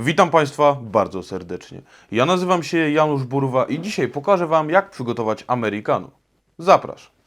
Witam Państwa bardzo serdecznie. Ja nazywam się Janusz Burwa i dzisiaj pokażę Wam, jak przygotować Americano. Zapraszam.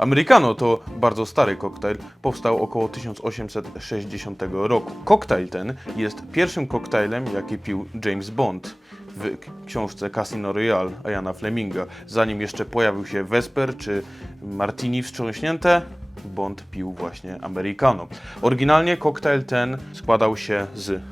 Americano to bardzo stary koktajl, powstał około 1860 roku. Koktajl ten jest pierwszym koktajlem, jaki pił James Bond w książce Casino Royale Iana Fleminga. Zanim jeszcze pojawił się Vesper czy Martini wstrząśnięte, Bond pił właśnie Americano. Oryginalnie koktajl ten składał się z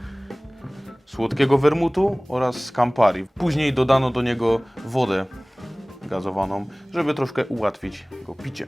słodkiego wermutu oraz Campari. Później dodano do niego wodę gazowaną, żeby troszkę ułatwić jego picie.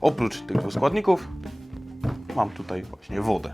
Oprócz tych dwóch składników mam tutaj właśnie wodę.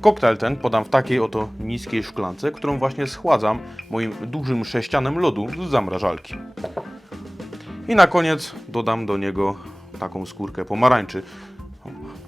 Koktajl ten podam w takiej oto niskiej szklance, którą właśnie schładzam moim dużym sześcianem lodu z zamrażalki. I na koniec dodam do niego taką skórkę pomarańczy.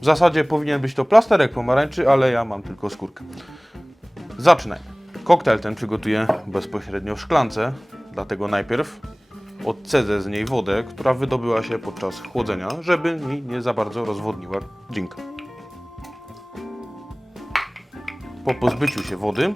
W zasadzie powinien być to plasterek pomarańczy, ale ja mam tylko skórkę. Zaczynajmy. Koktajl ten przygotuję bezpośrednio w szklance, dlatego najpierw odcedzę z niej wodę, która wydobyła się podczas chłodzenia, żeby mi nie za bardzo rozwodniła drinka. Po pozbyciu się wody,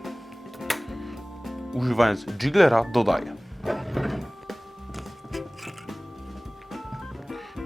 używając jiglera, dodaję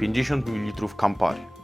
50 ml Campari.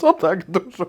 Co tak dużo?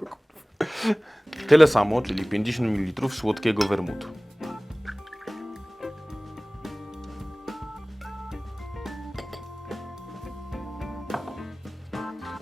Tyle samo, czyli 50 ml słodkiego wermutu.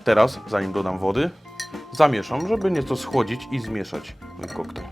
Teraz, zanim dodam wody, zamieszam, żeby nieco schłodzić i zmieszać mój koktajl.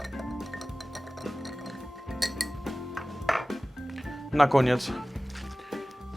Na koniec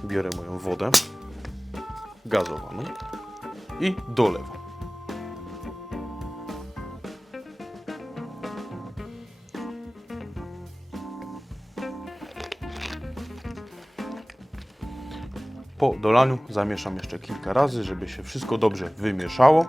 biorę moją wodę gazowaną i dolewam. Po dolaniu zamieszam jeszcze kilka razy, żeby się wszystko dobrze wymieszało.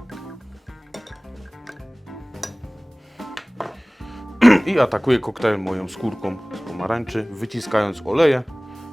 I atakuję koktajl moją skórką z pomarańczy, wyciskając oleję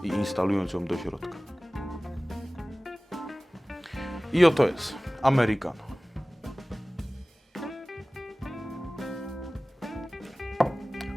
i instalując ją do środka. I oto jest Americano.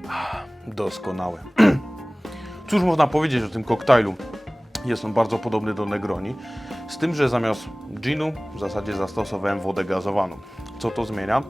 Ah, Doskonałe. Cóż można powiedzieć o tym koktajlu? Jest on bardzo podobny do Negroni, z tym, że zamiast ginu w zasadzie zastosowałem wodę gazowaną. Co to zmienia?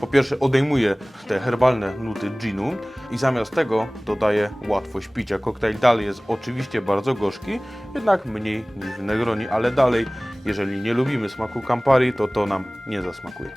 Po pierwsze odejmuję te herbalne nuty ginu i zamiast tego dodaję łatwość picia. Koktajl dalej jest oczywiście bardzo gorzki, jednak mniej niż w Negroni, ale dalej, jeżeli nie lubimy smaku Campari, to to nam nie zasmakuje.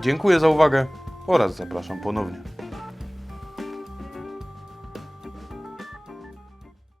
Dziękuję za uwagę oraz zapraszam ponownie.